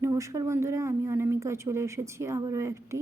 নমস্কার বন্ধুরা, আমি অনামিকা চলে এসেছি আবারও একটি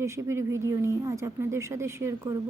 রেসিপির ভিডিও নিয়ে। আজ আপনাদের সাথে শেয়ার করব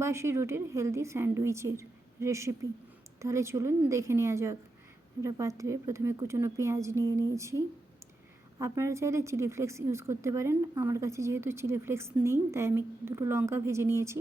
বাসি রুটির হেলদি স্যান্ডউইচের রেসিপি তাহলে চলুন দেখে নেওয়া যাক। একটা পাত্রে প্রথমে কুচনো পেঁয়াজ নিয়ে নিয়েছি। আপনারা চাইলে চিলি ফ্লেক্স ইউজ করতে পারেন। আমার কাছে যেহেতু চিলি ফ্লেক্স নেই, তাই আমি দুটো লঙ্কা ভেজে নিয়েছি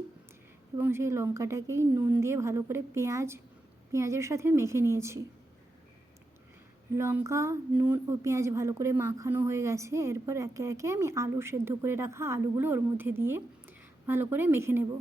এবং সেই লঙ্কাটাকেই নুন দিয়ে ভালো করে পেঁয়াজ, পেঁয়াজের সাথে মেখে নিয়েছি। লঙ্কা, নুন ও পেঁয়াজ ভালো করে মাখানো হয়ে গেছে। এরপর একে একে আমি আলু সেদ্ধ করে রাখা আলুগুলো ওর মধ্যে দিয়ে ভালো করে মেখে নেব।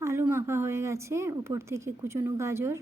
আলু মাখা হয়ে গেছে, উপর থেকে কুচনো গাজর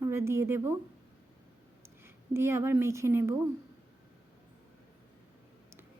আমরা দিয়ে দেব। দিয়ে আবার মেখে নেব।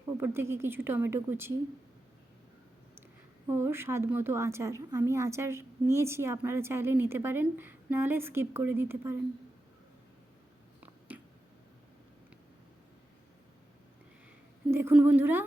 ওপর থেকে কিছু টমেটো কুচি ও স্বাদ মতো আচার। আমি আচার নিয়েছি, আপনারা চাইলে নিতে পারেন, নাহলে স্কিপ করে দিতে পারেন। দেখুন বন্ধুরা,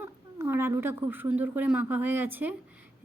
আমার আলুটা খুব সুন্দর করে মাখা হয়ে গেছে।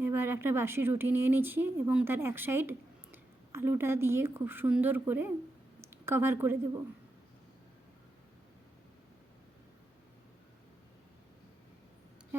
এবার একটা বাসি রুটি নিয়ে নিচ্ছি এবং তার এক সাইড আলুটা দিয়ে খুব সুন্দর করে কভার করে দেবো।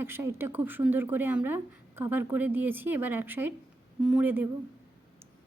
এক সাইডটা খুব সুন্দর করে আমরা কাভার করে দিয়েছি, এবার এক সাইড মুড়ে দেব।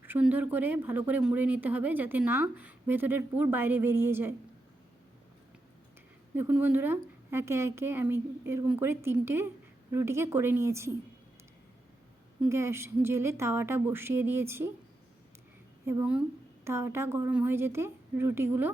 সুন্দর করে, ভালো করে মুড়ে নিতে হবে যাতে না ভেতরের পুর বাইরে বেরিয়ে যায়। দেখুন বন্ধুরা, একে একে আমি এরকম করে তিনটে রুটিকে করে নিয়েছি। গ্যাস জেলে তাওয়াটা বসিয়ে দিয়েছি এবং তাওয়াটা গরম হয়ে যেতে রুটিগুলো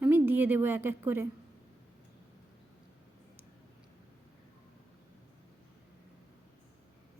আমি দিয়ে দেবো এক এক করে।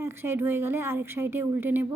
এক সাইড হয়ে গেলে আরেক সাইডে উল্টে নেব।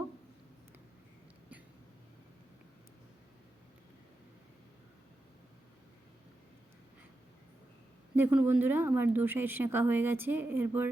দেখুন বন্ধুরা, আমার দু সাইড সেঁকা হয়ে গেছে। এরপর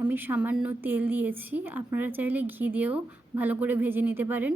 আমি সামান্য তেল দিয়েছি। আপনারা চাইলে ঘি দিয়েও ভালো করে ভেজে নিতে পারেন।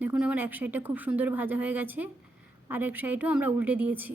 দেখুন আমার এক সাইডটা খুব সুন্দর ভাজা হয়ে গেছে। আর এক সাইডও আমরা উল্টে দিয়েছি।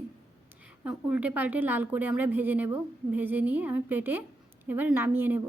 উল্টে পাল্টে লাল করে আমরা ভেজে নেব। ভেজে নিয়ে আমি প্লেটে এবার নামিয়ে নেব।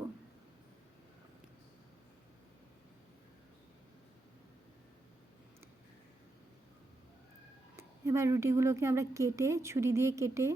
এবার রুটিগুলোকে আমরা কেটে, ছুরি দিয়ে কেটে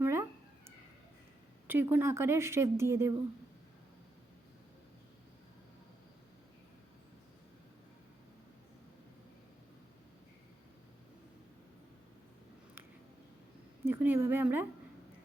আমরা ত্রিকোণ আকারের শেপ দিয়ে দেব। দেখুন, এভাবে আমরা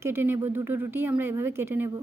কেটে নেব। দুটো রুটি আমরা এভাবে কেটে নেব।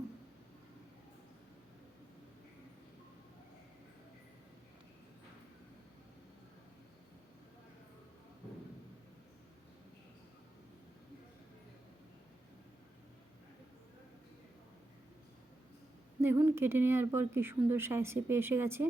দেখুন, কেটে নেওয়ার পর কি সুন্দর সাইজ শেপে এসে গেছে।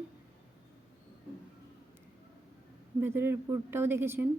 ভেতরের পুরটাও দেখেছেন।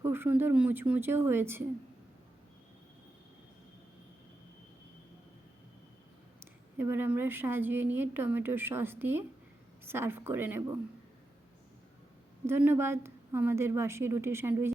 খুব সুন্দর মুচমুচেও হয়েছে। এবার আমরা সাজিয়ে নিয়ে টমেটোর সস দিয়ে সার্ভ করে নেব। ধন্যবাদ, আমাদের বাসি রুটি স্যান্ডউইচ।